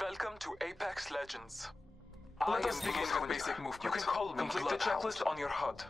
Welcome to Apex Legends. Let us begin with basic movement. You can call me Complete the checklist on your HUD.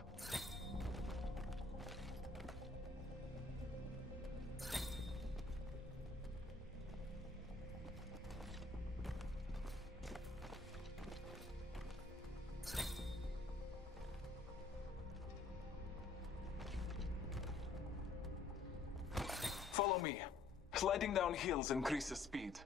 Sliding down hills increases speed.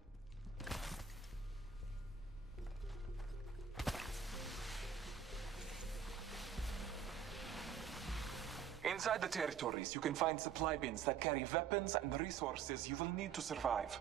Inside the territories, you can find supply bins that carry weapons and resources you will need to survive.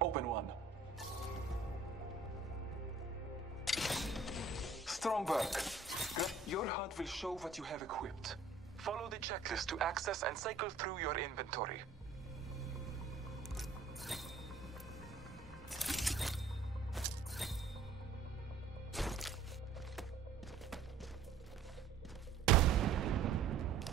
Open one. Strong work. Your HUD will show what you have equipped. Follow the checklist to access and cycle through your inventory.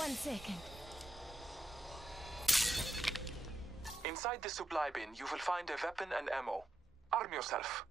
One second. Inside the supply bin, you will find a weapon and ammo. Arm yourself.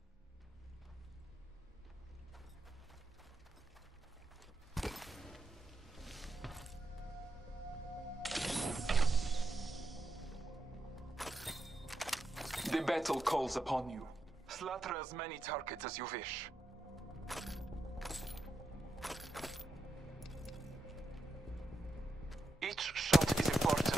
The battle calls upon you. Slaughter as many targets as you wish.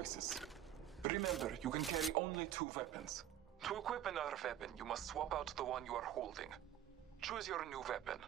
Choices. Remember, you can carry only two weapons. To equip another weapon, you must swap out the one you are holding. Choose your new weapon.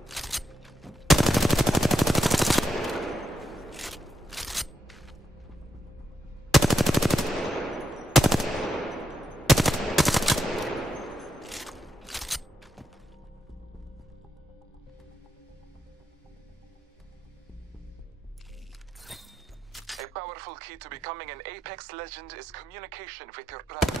Becoming an Apex legend is communication with your brother.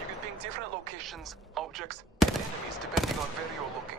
You can ping different locations, objects, and enemies depending on where you're looking.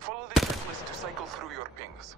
Follow the checklist to cycle through your pings.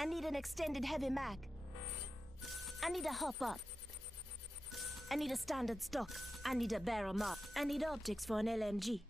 I need an extended heavy mag. I need a hop up. I need a standard stock. I need a barrel mark. I need optics for an LMG.